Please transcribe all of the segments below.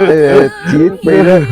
Evet, Yiğit Bey'le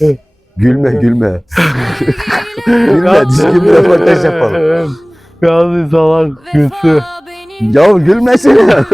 gülme gülme. gülme, düzgün bir röportaj yapalım. Biraz insanlar kötü. Ya gülmesene.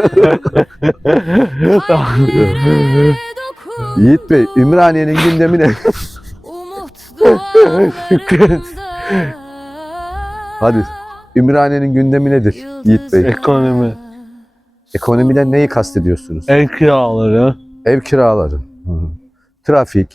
Yiğit Bey, Ümraniye'nin gündemi ne? Hadi, Ümraniye'nin gündemi nedir Yiğit Bey? Ekonomi. Ekonomiden neyi kastediyorsunuz? Ev kiraları. Ev kiraları, hı hı. trafik,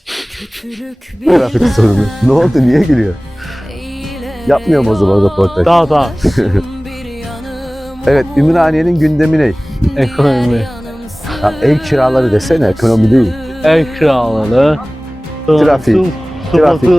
trafik sorunu. Ne oldu, niye gülüyor? Yapmıyorum o zaman röportaj. Daha da. Evet, Ümraniye'nin gündemi ne? Ekonomi. Ya ev kiraları desene, ekonomi değil. Ev kiraları. Trafik. Trafik.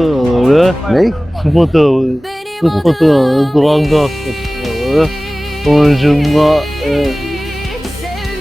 Ne? Su faturaları. Doğalgaz faturaları. Sonucunda e,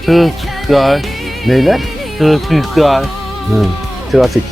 trafikler. Neyler? Trafikler. Hı. Trafik.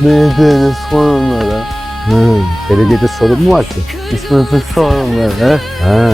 Belediyenin sorunları. Hı. Belediyede sorun mu var ki? İsmet'in sorunları. Ha.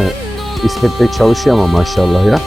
İsmet Bey çalışıyor ama maşallah ya.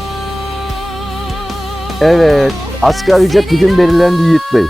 Evet. Asgari ücret bugün belirlendi Yiğit Bey.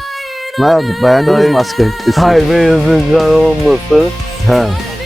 Ne? Beğendiniz Hayır. mi asgari ücreti? Sayfa yazıklar olması. Ha.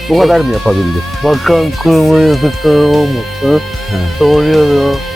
Bu kadar mı yapabildi? Bakan kuruma yazıklar olması. He. Soruyor. Bir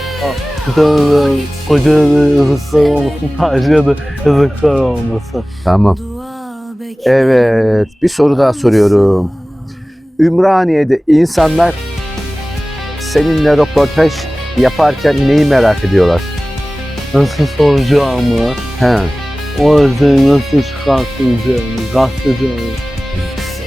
kocaya da yazıklar olması. Tacıya da yazıklar olması. Tamam. Evet. Bir soru daha soruyorum. Ümraniye'de insanlar seninle röportaj yaparken neyi merak ediyorlar? Nasıl soracağımı, He. o yüzden nasıl çıkartacağımı, gazeteceğimi.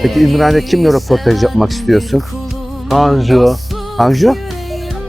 Peki Ümraniye'de kimle röportaj yapmak istiyorsun? Tanju, Tanju?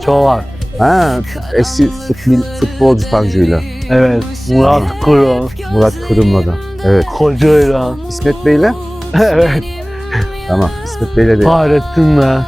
Çolak. Ha, eski futbol, futbolcu Tanju'yla. Evet, Murat Kuru, Murat Kurum'la da. Evet. Koca'yla. İsmet Bey'le? evet, Tamam. İsmet Bey'le de. Fahrettin'le.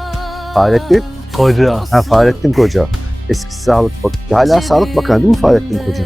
Fahrettin? Koca. Ha Fahrettin Koca. Eski sağlık bak. Hala sağlık bakanı değil mi Fahrettin Koca?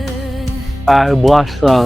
Erbaş'la.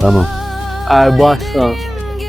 Tamam. Erbaş'la.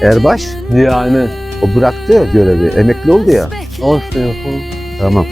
Erbaş Yani. o bıraktı ya görevi. Emekli oldu ya. O sınıfın. Tamam.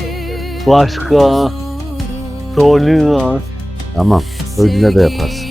Başka. Solina. Tamam. Ödüne de yaparsın.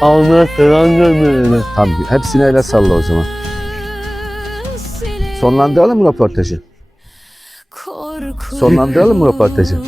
Alnına selam gönderelim. Tamam. Hepsine ele salla o zaman. Sonlandıralım mı röportajı? Sonlandıralım mı röportajı?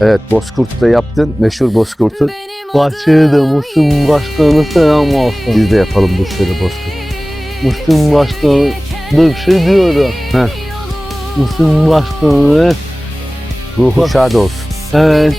Evet Bozkurt'ta yaptın. Meşhur Bozkurt'u. Bahçeli de Müslüm Başkan'a selam olsun. Biz de yapalım bu işleri Bozkurt. Müslüm Başkan'a da bir şey diyorum. Heh. Müslüm Başkan'a Ruhu Bak. şad olsun. Evet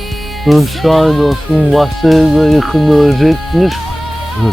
Ruşad olsun Bahçeli de yakında ölecekmiş.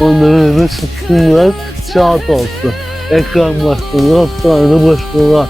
Onları da sıksınlar şahat olsun. Ekrem Başkanı hastane başkanı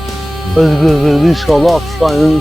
Özgür'ün inşallah hastaneye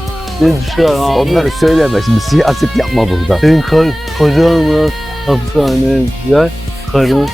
düşer abi. Onları söyleme şimdi siyaset yapma burada. Senin kar, kocanla hapishaneye gider. Karın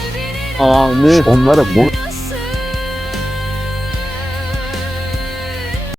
amin. Onlara bu